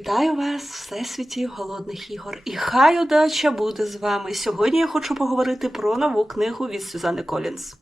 Вітаю вас всесвіті голодних ігор, і хай удача буде з вами. Сьогодні я хочу поговорити про нову книгу від Сюзанни Колінс.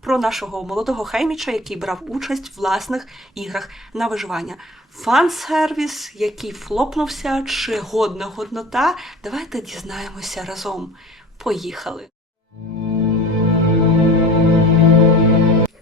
Про нашого молодого Хейміча, який брав участь в власних іграх на виживання. Фан-сервіс, який флопнувся, чи годна годнота. Давайте дізнаємося разом. Поїхали!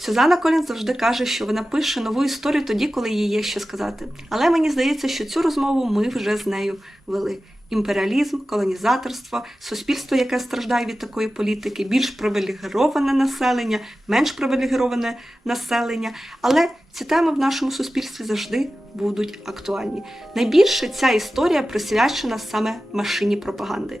Сюзанна Колін завжди каже, що вона пише нову історію тоді, коли їй є що сказати. Але мені здається, що цю розмову ми вже з нею вели. Імперіалізм, колонізаторство, суспільство, яке страждає від такої політики, більш привілегіроване населення, менш привілегіроване населення. Але ці теми в нашому суспільстві завжди будуть актуальні. Найбільше ця історія присвячена саме машині пропаганди.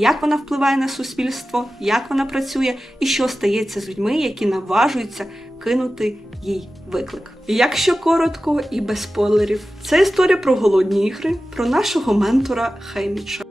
Як вона впливає на суспільство, як вона працює, і що стається з людьми, які наважуються кинути їй виклик. Якщо коротко і без спойлерів, це історія про голодні ігри, про нашого ментора Хейміча.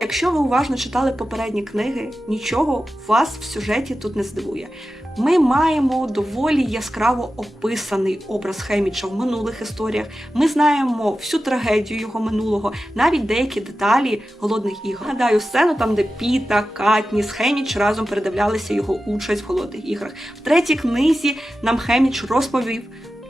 Якщо ви уважно читали попередні книги, нічого вас в сюжеті тут не здивує. Ми маємо доволі яскраво описаний образ Хеміча в минулих історіях. Ми знаємо всю трагедію його минулого, навіть деякі деталі голодних ігор. Гадаю, сцену там, де Піта, Катніс, Хеміч разом передивлялися його участь в голодних іграх. В третій книзі нам Хеміч розповів.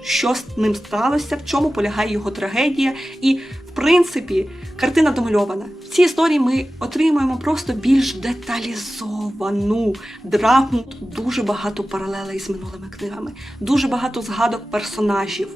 Що з ним сталося, в чому полягає його трагедія, і принципі картина домальована. В цій історії ми отримуємо просто більш деталізовану драму. Дуже багато паралелей з минулими книгами, дуже багато згадок персонажів.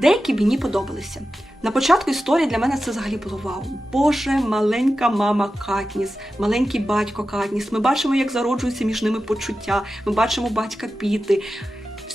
Деякі мені подобалися. На початку історії для мене це взагалі було вау. Боже, маленька мама Катніс, маленький батько Катніс. Ми бачимо, як зароджуються між ними почуття. Ми бачимо батька Піти.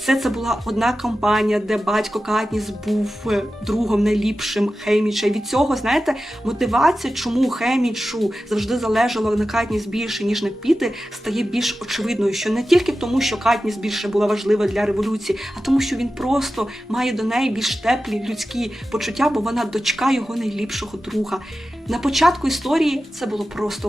Все це була одна компанія, де батько Катніс був е, другом найліпшим Хейміча. І від цього, знаєте, мотивація, чому Хеймічу завжди залежало на Катніс більше, ніж на Піти, стає більш очевидною, що не тільки тому, що Катніс більше була важлива для революції, а тому, що він просто має до неї більш теплі людські почуття, бо вона дочка його найліпшого друга. На початку історії це було просто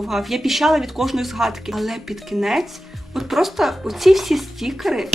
вау. Я піщала від кожної згадки, але під кінець, от просто оці всі стікери.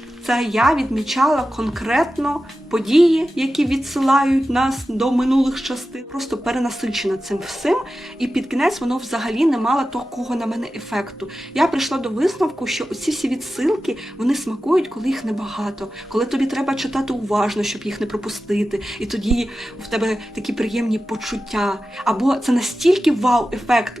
Це я відмічала конкретно події, які відсилають нас до минулих частин. Просто перенасичена цим всім, і під кінець воно взагалі не мало такого на мене ефекту. Я прийшла до висновку, що оці всі відсилки вони смакують, коли їх небагато, коли тобі треба читати уважно, щоб їх не пропустити, і тоді в тебе такі приємні почуття. Або це настільки вау-ефект,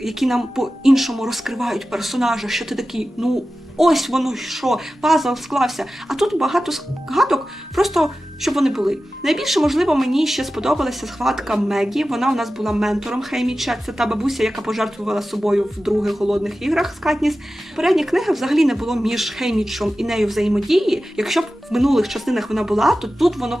який нам по-іншому розкривають персонажа, що ти такий, ну. Ось воно що, пазл склався. А тут багато згадок, просто щоб вони були. Найбільше, можливо, мені ще сподобалася схватка Мегі. Вона у нас була ментором Хейміча. Це та бабуся, яка пожертвувала собою в других голодних іграх з Катніс. Передні книги взагалі не було між Хеймічем і нею взаємодії. Якщо б в минулих частинах вона була, то тут воно б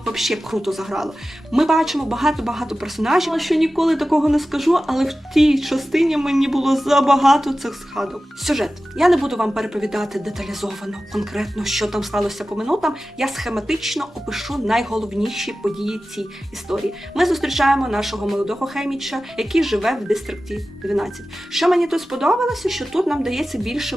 взагалі круто заграло. Ми бачимо багато-багато персонажів, що ніколи такого не скажу, але в тій частині мені було забагато цих згадок. Сюжет. Я не буду вам переповідати деталізовано, конкретно, що там сталося по минутам. Я схематично опишу найголовніші події цій історії. Ми зустрічаємо нашого молодого Хейміча, який живе в дистрикті 12. Що мені тут сподобалося, що тут нам дається більше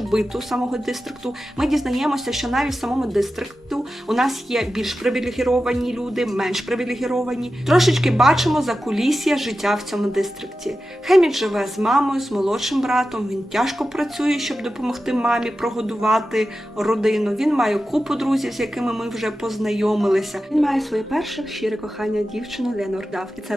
биту самого дистрикту. Ми дізнаємося, що навіть в самому дистрикту у нас є більш привілегіровані люди, менш привілегіровані. Трошечки бачимо за кулісся життя в цьому дистрикті. Хеміч живе з мамою, з молодшим братом. Він тяжко працює, щоб допомогти мамі прогодувати родину. Він має купу друзів, з якими ми вже познайомилися. Він має своє перше щире кохання дівчину Ленор. І це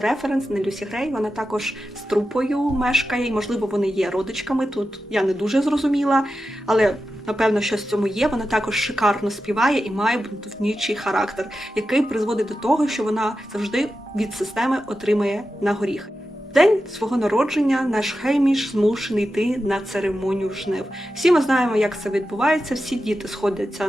референс на Люсі Грей. Вона також з трупою мешкає, і можливо вони є родичками. Тут я не дуже зрозуміла, але. Напевно, щось в цьому є. Вона також шикарно співає і має бунтовнічий характер, який призводить до того, що вона завжди від системи отримує на горіх. День свого народження наш Хейміш змушений йти на церемонію жнив. Всі ми знаємо, як це відбувається. Всі діти сходяться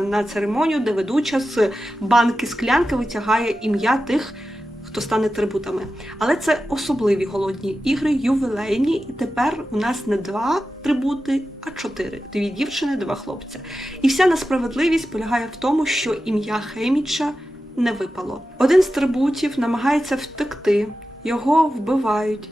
на церемонію, де ведуча з банки склянки витягає ім'я тих. Хто стане трибутами. Але це особливі голодні ігри, ювілейні, і тепер у нас не два трибути, а чотири. Дві дівчини, два хлопця. І вся несправедливість полягає в тому, що ім'я Хейміча не випало. Один з трибутів намагається втекти, його вбивають.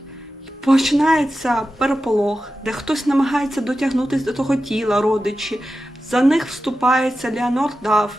Починається переполох, де хтось намагається дотягнутися до того тіла родичі. За них вступається Леонор Дав.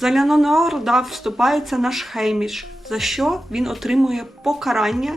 За Леонор Дав вступається наш Хейміш. за що він отримує покарання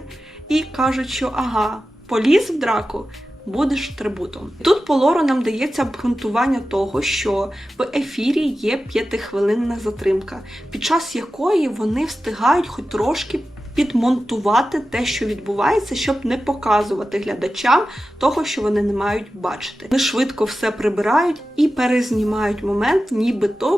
і кажуть, що ага, поліз в драку. Будеш трибутом. Тут по лору нам дається обґрунтування того, що в ефірі є п'ятихвилинна затримка, під час якої вони встигають хоч трошки підмонтувати те, що відбувається, щоб не показувати глядачам того, що вони не мають бачити. Вони швидко все прибирають і перезнімають момент, нібито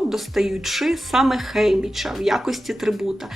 достаючи саме Хейміча в якості трибута.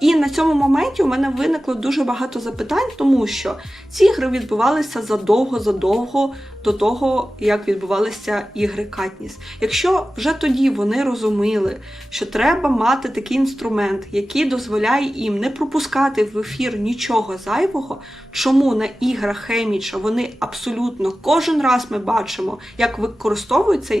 І на цьому моменті у мене виникло дуже багато запитань, тому що ці ігри відбувалися задовго-задовго до того, як відбувалися ігри Катніс. Якщо вже тоді вони розуміли, що треба мати такий інструмент, який дозволяє їм не пропускати в ефір нічого зайвого, чому на іграх Хеміча вони абсолютно кожен раз ми бачимо, як використовують цей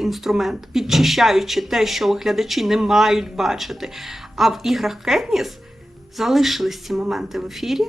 інструмент, підчищаючи те, що глядачі не мають бачити. А в іграх Катніс залишились ці моменти в ефірі,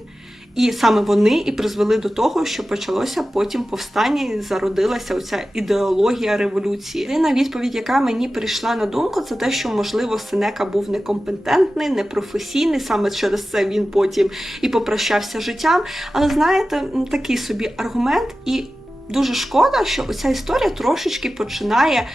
і саме вони і призвели до того, що почалося потім повстання, і зародилася оця ідеологія революції. Єдина відповідь, яка мені прийшла на думку, це те, що можливо Сенека був некомпетентний, непрофесійний. Саме через це він потім і попрощався життям. Але знаєте, такий собі аргумент, і дуже шкода, що оця історія трошечки починає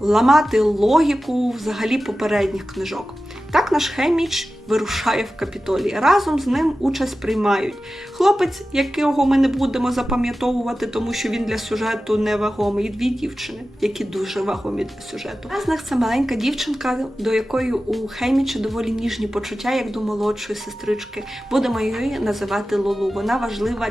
ламати логіку взагалі попередніх книжок. Так наш Хеміч вирушає в капітолій. Разом з ним участь приймають хлопець, якого ми не будемо запам'ятовувати, тому що він для сюжету не вагомий, і дві дівчини, які дуже вагомі для сюжету. Одна з них це маленька дівчинка, до якої у Хеміча доволі ніжні почуття, як до молодшої сестрички. Будемо її називати Лолу. Вона важлива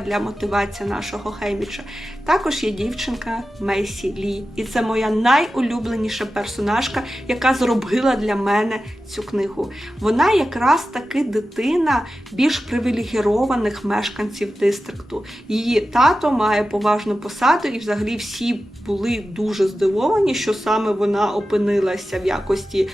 для мотивації нашого Хеміча. Також є дівчинка Мейсі Лі, і це моя найулюбленіша персонажка, яка зробила для мене цю книгу. Вона якраз таки дитина більш привілегірованих мешканців дистрикту. Її тато має поважну посаду, і взагалі всі були дуже здивовані, що саме вона опинилася в якості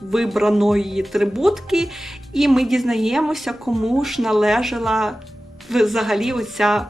вибраної трибутки. І ми дізнаємося, кому ж належала взагалі оця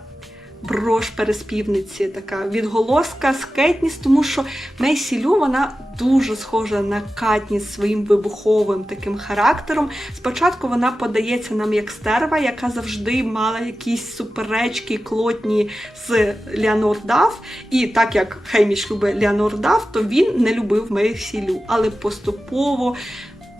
брош переспівниці, така відголоска з Кетніс, тому що Мейсі Лю вона дуже схожа на Катніс своїм вибуховим таким характером. Спочатку вона подається нам як стерва, яка завжди мала якісь суперечки, клотні з Леонор Дав. І так як Хейміш любить Леонор Дав, то він не любив Мейсі Лю. Але поступово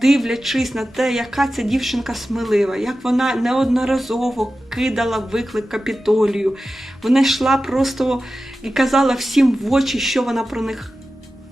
дивлячись на те, яка ця дівчинка смелива, як вона неодноразово кидала виклик капітолію. Вона йшла просто і казала всім в очі, що вона про них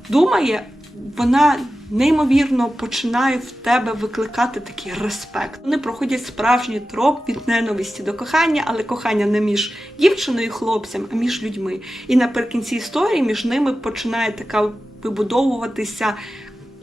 думає. Вона неймовірно починає в тебе викликати такий респект. Вони проходять справжній троп від ненависті до кохання, але кохання не між дівчиною і хлопцем, а між людьми. І наприкінці історії між ними починає така вибудовуватися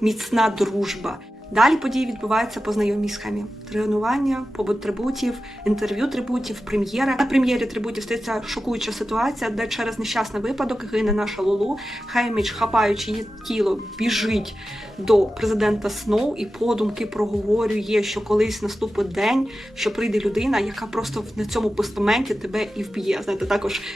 міцна дружба. Далі події відбуваються по знайомій схемі: тренування, побут трибутів, інтерв'ю трибутів, прем'єра. На прем'єрі трибутів стається шокуюча ситуація, де через нещасний випадок гине наша Лулу. Хейміч, хапаючи її тіло, біжить до президента Сноу і подумки проговорює, що колись наступить день, що прийде людина, яка просто на цьому постаменті тебе і вб'є. Знаєте, також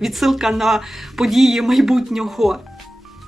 відсилка на події майбутнього.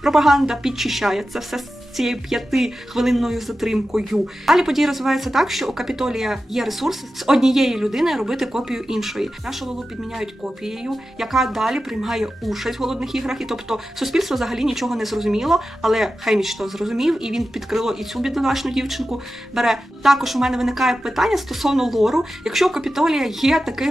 Пропаганда підчищає це все цією п'ятихвилинною затримкою. Далі події розвиваються так, що у Капітолія є ресурс з однієї людини робити копію іншої. Нашу лолу підміняють копією, яка далі приймає участь в голодних іграх. І тобто суспільство взагалі нічого не зрозуміло, але Хейміч то зрозумів, і він під крило і цю бідолашну дівчинку бере. Також у мене виникає питання стосовно лору. Якщо у Капітолія є такий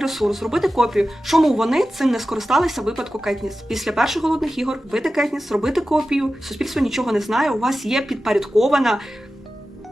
ресурс, зробити копію, чому вони цим не скористалися в випадку Кетніс? Після перших голодних ігор вбити Кетніс, зробити копію. Суспільство нічого не знає. У вас є підпорядкована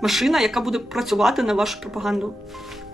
машина, яка буде працювати на вашу пропаганду.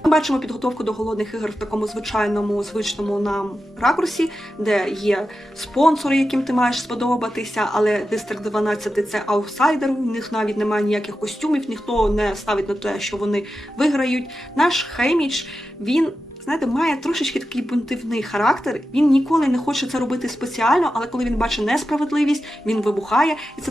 Ми бачимо підготовку до голодних ігор в такому звичайному, звичному нам ракурсі, де є спонсори, яким ти маєш сподобатися, але Дистрикт 12 це аутсайдер, у них навіть немає ніяких костюмів, ніхто не ставить на те, що вони виграють. Наш Хейміч, він. Знаєте, має трошечки такий бунтивний характер. Він ніколи не хоче це робити спеціально, але коли він бачить несправедливість, він вибухає. І це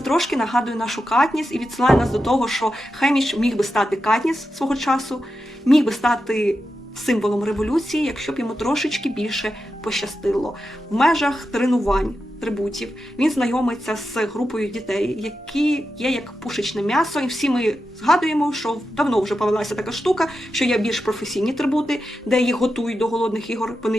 трошки нагадує нашу Катніс і відсилає нас до того, що Хеміч міг би стати Катніс свого часу, міг би стати символом революції, якщо б йому трошечки більше пощастило. В межах тренувань трибутів він знайомиться з групою дітей, які є як пушечне м'ясо, і всі ми згадуємо, що давно вже повелася така штука, що є більш професійні трибути, де їх готують до голодних ігор, вони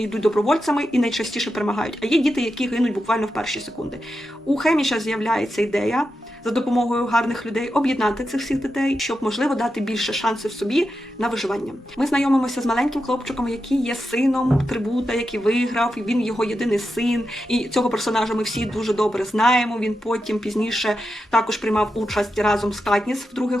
йдуть добровольцями і найчастіше перемагають. А є діти, які гинуть буквально в перші секунди. У Хеміша з'являється ідея за допомогою гарних людей об'єднати цих всіх дітей, щоб можливо дати більше шансів собі на виживання. Ми знайомимося з маленьким хлопчиком, який є сином трибута, який виграв, і він його єдиний син. І цього персонажа ми всі дуже добре знаємо. Він потім пізніше також приймав участь разом з Катніс в других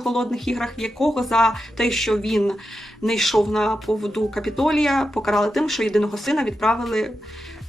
голодних іграх, якого за те, що він не йшов на поводу Капітолія, покарали тим, що єдиного сина відправили.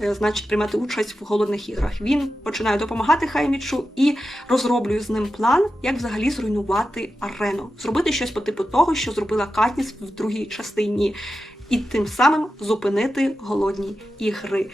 Е, Значить, приймати участь в голодних іграх. Він починає допомагати Хаймічу і розроблює з ним план, як взагалі зруйнувати арену, зробити щось по типу того, що зробила Катніс в другій частині, і тим самим зупинити голодні ігри.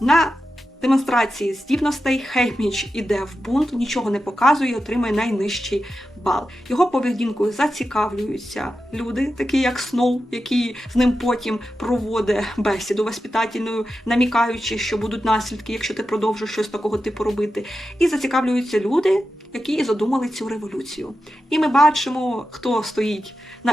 На демонстрації здібностей Хейміч іде в бунт, нічого не показує, отримує найнижчий бал. Його поведінкою зацікавлюються люди, такі як Сноу, який з ним потім проводить бесіду воспитательною, намікаючи, що будуть наслідки, якщо ти продовжиш щось такого типу робити. І зацікавлюються люди, які і задумали цю революцію. І ми бачимо, хто стоїть на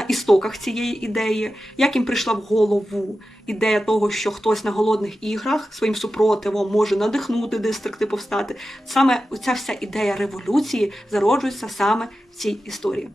істоках цієї ідеї, як їм прийшла в голову ідея того, що хтось на голодних іграх своїм супротивом може надихнути дистрикти повстати. Саме оця вся ідея революції зароджується саме в цій історії.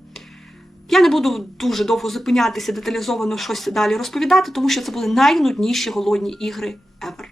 Я не буду дуже довго зупинятися, деталізовано щось далі розповідати, тому що це були найнудніші голодні ігри ever.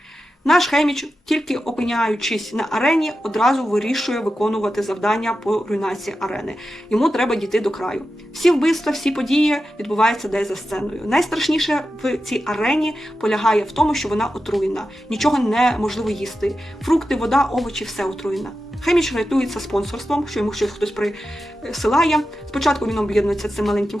Наш Хеміч, тільки опиняючись на арені, одразу вирішує виконувати завдання по руйнації арени. Йому треба дійти до краю. Всі вбивства, всі події відбуваються десь за сценою. Найстрашніше в цій арені полягає в тому, що вона отруєна. Нічого неможливо їсти. Фрукти, вода, овочі, все отруєна. Хеміч рятується спонсорством, що йому щось хтось присилає. Спочатку він об'єднується цим маленьким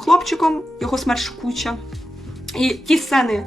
хлопчиком, його смерть шокуча. І ті сцени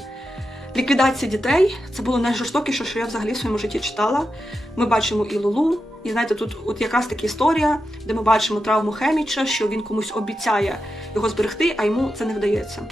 ліквідації дітей це було найжорстокіше, що я взагалі в своєму житті читала. Ми бачимо і Лулу, і знаєте, тут от якраз така історія, де ми бачимо травму Хеміча, що він комусь обіцяє його зберегти, а йому це не вдається.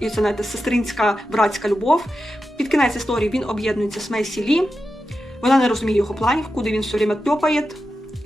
І це знаєте, сестринська братська любов. Під кінець історії він об'єднується з Мейсі Лі. Вона не розуміє його планів, куди він все время тьопає.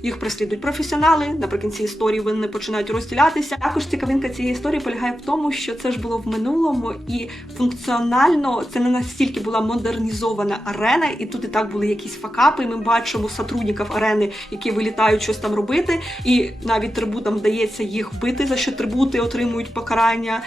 Їх переслідують професіонали. Наприкінці історії вони починають розділятися. Також цікавинка цієї історії полягає в тому, що це ж було в минулому, і функціонально це не настільки була модернізована арена, і тут і так були якісь факапи. Ми бачимо сотрудників арени, які вилітають щось там робити, і навіть трибутам вдається їх вбити, за що трибути отримують покарання.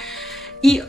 І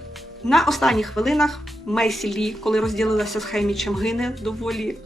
на останніх хвилинах Мейсі Лі, коли розділилася з Хемічем, гине доволі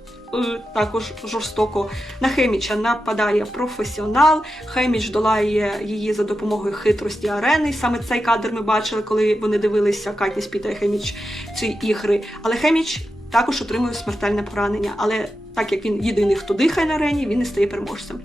також жорстоко. На Хеміча нападає професіонал. Хеміч долає її за допомогою хитрості арени. Саме цей кадр ми бачили, коли вони дивилися Катні Спіта і Хеміч ці ігри. Але Хеміч також отримує смертельне поранення. Але так як він єдиний, хто дихає на арені, він не стає переможцем.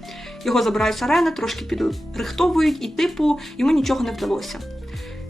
Його забирають з арени, трошки підрихтовують, і типу йому нічого не вдалося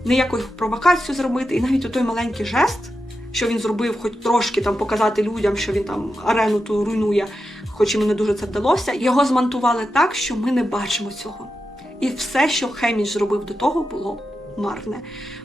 ніяку провокацію зробити, і навіть той маленький жест, що він зробив, хоч трошки там показати людям, що він там арену ту руйнує, хоч йому не дуже це вдалося, його змонтували так, що ми не бачимо цього. І все, що Хеміч зробив до того, було марне.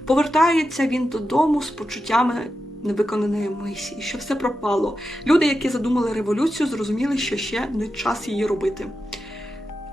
Повертається він додому з почуттями невиконаної мисії, що все пропало. Люди, які задумали революцію, зрозуміли, що ще не час її робити.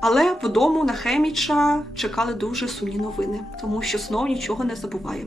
Але вдому на Хеміча чекали дуже сумні новини, тому що Сноу нічого не забуває.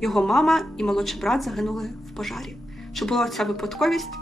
Його мама і молодший брат загинули в пожарі. Чи була ця випадковість?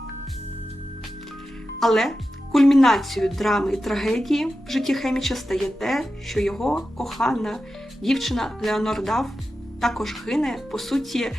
Але кульмінацією драми і трагедії в житті Хеміча стає те, що його кохана дівчина Леонор Дав також гине, по суті,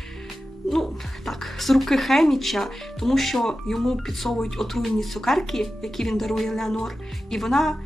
ну так, з руки Хеміча, тому що йому підсовують отруєні цукерки, які він дарує Леонор, і вона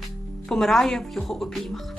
помирає в його обіймах,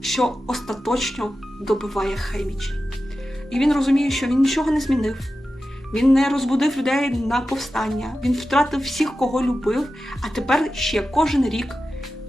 що остаточно добиває Хеміча. І він розуміє, що він нічого не змінив. Він не розбудив людей на повстання, він втратив всіх, кого любив, а тепер ще кожен рік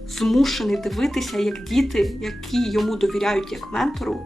змушений дивитися, як діти, які йому довіряють як ментору,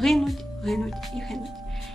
гинуть, гинуть і гинуть.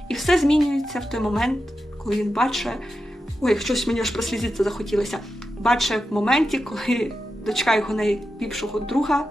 І все змінюється в той момент, коли він бачить, ой, щось мені аж прослізитися захотілося, бачить в моменті, коли дочка його найліпшого друга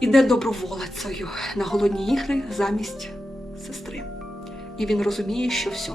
іде доброволицею на голодні ігри замість сестри. і він розуміє, що все,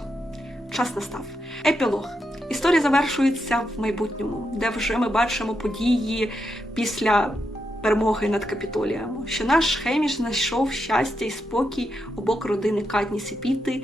час настав. Епілог. Історія завершується в майбутньому, де вже ми бачимо події після перемоги над Капітолієм, що наш Хеміш знайшов щастя і спокій обок родини Катніс і Піти,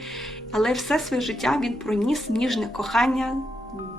але все своє життя він проніс ніжне кохання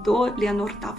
до Леонор Тав.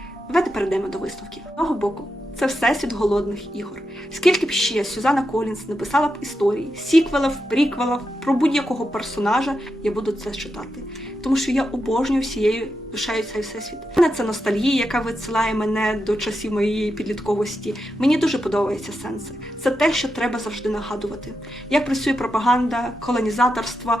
Давайте перейдемо до виставки. З одного боку, це всесвіт голодних ігор. Скільки б ще Сюзанна Колінс написала б історії, сіквелів, приквелів про будь-якого персонажа, я буду це читати. Тому що я обожнюю всією душею цей всесвіт. Мене це ностальгія, яка висилає мене до часів моєї підлітковості. Мені дуже подобаються сенси. Це те, що треба завжди нагадувати. Як працює пропаганда, колонізаторство,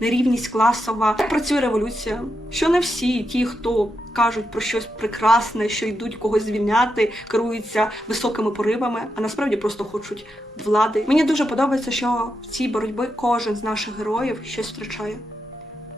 нерівність класова, як працює революція. Що не всі, ті, хто кажуть про щось прекрасне, що йдуть когось звільняти, керуються високими поривами, а насправді просто хочуть влади. Мені дуже подобається, що в цій боротьбі кожен з наших героїв щось втрачає.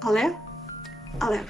Але, але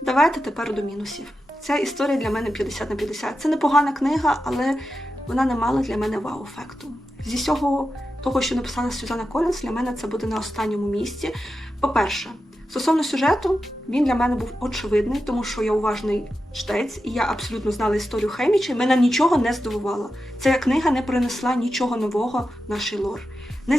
давайте тепер до мінусів. Ця історія для мене 50 на 50. Це непогана книга, але вона не мала для мене вау-ефекту. Зі всього того, що написала Сюзанна Колінс, для мене це буде на останньому місці. По-перше, стосовно сюжету, він для мене був очевидний, тому що я уважний чтець, і я абсолютно знала історію Хеміча, і мене нічого не здивувало. Ця книга не принесла нічого нового в наш лор. Не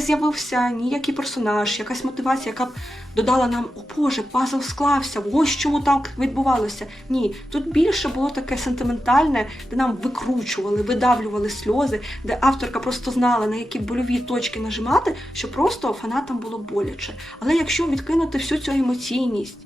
з'явився ніякий персонаж, якась мотивація, яка б додала нам, о Боже, пазл склався, ось чому так відбувалося. Ні, тут більше було таке сентиментальне, де нам викручували, видавлювали сльози, де авторка просто знала, на які больові точки нажимати, що просто фанатам було боляче. Але якщо відкинути всю цю емоційність,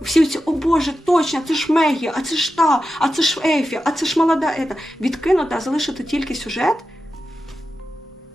всі ці, о Боже, точно, це ж Мегі, а це ж та, а це ж Ефі, а це ж молода ета. Відкинути, а залишити тільки сюжет,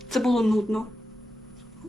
це було нудно.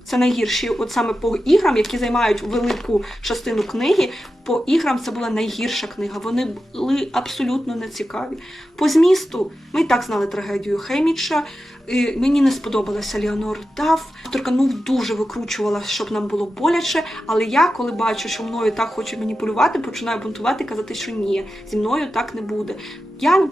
Це найгірші, от саме по іграм, які займають велику частину книги. По іграм це була найгірша книга. Вони були абсолютно нецікаві. По змісту ми і так знали трагедію Хейміча. І Мені не сподобалася Леонор Таф. Авторка ну дуже викручувала, щоб нам було боляче. Але я, коли бачу, що мною так хочуть маніпулювати, починаю бунтувати і казати, що ні, зі мною так не буде. Я,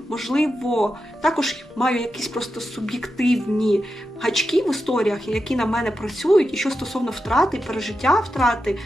можливо, також маю якісь просто суб'єктивні гачки в історіях, які на мене працюють, і що стосовно втрати, пережиття втрати.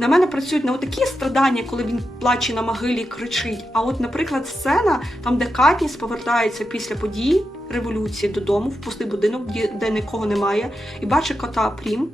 На мене працюють не такі страдання, коли він плаче на могилі і кричить. А от, наприклад, сцена, там, де Катніс повертається після подій революції додому, в пустий будинок, де нікого немає, і бачить кота Прім.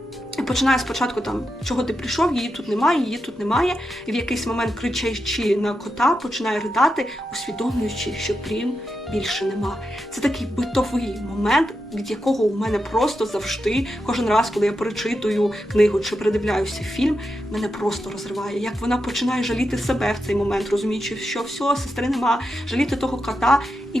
І починає спочатку там, чого ти прийшов, її тут немає, її тут немає. І в якийсь момент, кричачи на кота, починає ридати, усвідомлюючи, що Прім більше нема. Це такий битовий момент, від якого у мене просто завжди, кожен раз, коли я перечитую книгу чи передивляюся фільм, мене просто розриває. Як вона починає жаліти себе в цей момент, розуміючи, що все, сестри нема, жаліти того кота і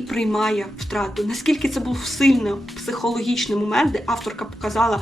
приймає втрату. Наскільки це був сильний психологічний момент, де авторка показала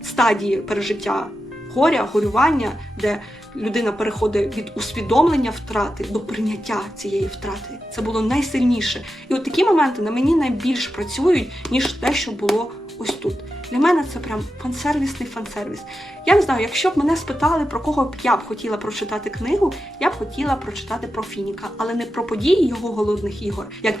стадії пережиття горя, горювання, де людина переходить від усвідомлення втрати до прийняття цієї втрати. Це було найсильніше. І от такі моменти на мені найбільш працюють, ніж те, що було ось тут. Для мене це прям фансервісний фансервіс. Я не знаю, якщо б мене спитали, про кого б я б хотіла прочитати книгу, я б хотіла прочитати про Фініка, але не про події його голодних ігор, як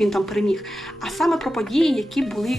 він там переміг, а саме про події, які були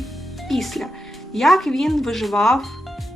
після, як він виживав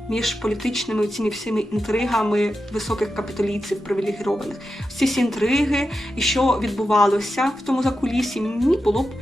між політичними цими всіми інтригами високих капіталійців привілегірованих. Ці всі інтриги і що відбувалося в тому закулісі, мені було б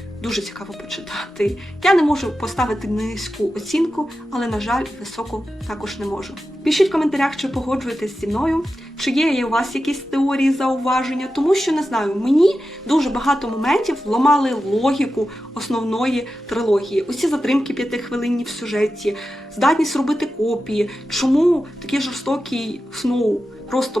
дуже цікаво почитати. Я не можу поставити низьку оцінку, але, на жаль, високу також не можу. Пишіть в коментарях, чи погоджуєтесь зі мною, чи є у вас якісь теорії зауваження, тому що не знаю, мені дуже багато моментів ламали логіку основної трилогії. Усі затримки п'ятихвилинні в сюжеті, здатність робити копії, чому такий жорстокий Сноу просто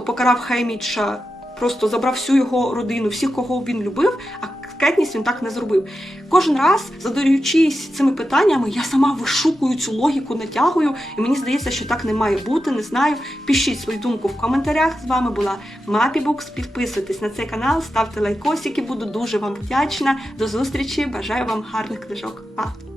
покарав Хейміча, просто забрав всю його родину, всіх, кого він любив. а Кетніс він так не зробив. Кожен раз, задаючись цими питаннями, я сама вишукую цю логіку, натягую, і мені здається, що так не має бути. Не знаю. Пишіть свою думку в коментарях. З вами була Мапібукс. Підписуйтесь на цей канал, ставте лайкосики, буду дуже вам вдячна. До зустрічі! Бажаю вам гарних книжок. Па!